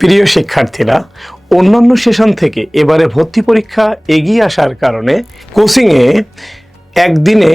প্রিয় শিক্ষার্থীরা, অন্যান্য সেশন থেকে এবারে ভর্তি পরীক্ষা এগিয়ে আসার কারণে কোচিংয়ে একদিনে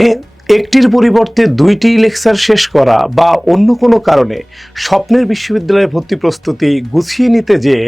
একটির পরিবর্তে দুইটি লেকচার শেষ করা বা অন্য কোনো কারণে স্বপ্নের বিশ্ববিদ্যালয়ে ভর্তি প্রস্তুতি গুছিয়ে নিতে যেয়ে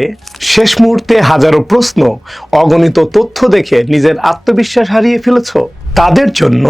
শেষ মুহূর্তে হাজারো প্রশ্ন, অগণিত তথ্য দেখে নিজের আত্মবিশ্বাস হারিয়ে ফেলেছ। তাদের জন্য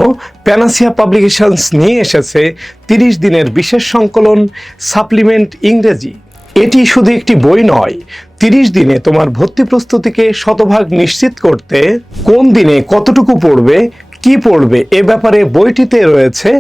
প্যানাসিয়া পাবলিকেশনস নিয়ে এসেছে তিরিশ দিনের বিশেষ সংকলন, সাপ্লিমেন্ট ইংরেজি। এটি শুধু একটি বই নয়, তিরিশ দিনে তোমার ভর্তি প্রস্তুতিকে শতভাগ নিশ্চিত করতে কোন দিনে কতটুকু পড়বে, কি পড়বে এ ব্যাপারে বইটিতে রয়েছে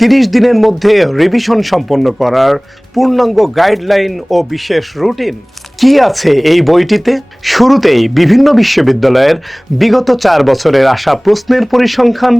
তিরিশ দিনের মধ্যে রিভিশন সম্পন্ন করার পূর্ণাঙ্গ গাইডলাইন ও বিশেষ রুটিন কি আছে এই বইটিতে? শুরুতেই বিভিন্ন বিশ্ববিদ্যালয়ের বিগত চার বছরের আসা প্রশ্নের পরিসংখ্যান,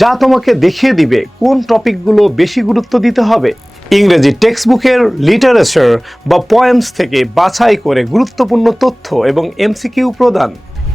যা তোমাকে দেখিয়ে দিবে কোন টপিকগুলো বেশি গুরুত্ব দিতে হবে। ইংরেজি টেক্সট বুকের লিটারেচার বা পয়েমস থেকে বাছাই করে গুরুত্বপূর্ণ তথ্য এবং এমসিকিউ প্রদান।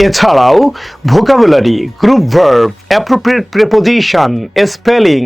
এছাড়াও vocabulary group verb appropriate preposition spelling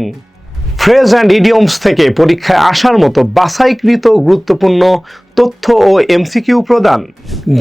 phrase and idioms থেকে পরীক্ষায় আসার মতো বাছাইকৃত গুরুত্বপূর্ণ তথ্য ও এমসিকিউ প্রদান।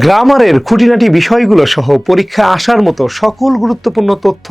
গ্রামারের খুঁটিনাটি বিষয়গুলো সহ পরীক্ষায় আসার মতো সকল গুরুত্বপূর্ণ তথ্য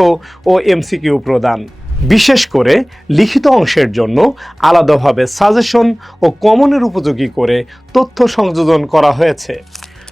ও এমসিকিউ প্রদান। বিশেষ করে লিখিত অংশের জন্য আলাদাভাবে সাজেশন ও কমনের উপযোগী করে তথ্য সংযোজন করা হয়েছে।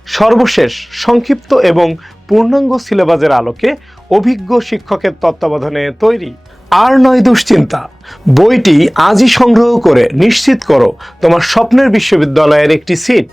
সর্বশেষ সংক্ষিপ্ত এবং পূর্ণাঙ্গ সিলেবাসের আলোকে অভিজ্ঞ শিক্ষকের তত্ত্বাবধানে তৈরি। আর নয় দুশ্চিন্তা, বইটি আজই সংগ্রহ করে নিশ্চিত করো তোমার স্বপ্নের বিশ্ববিদ্যালয়ের একটি সিট।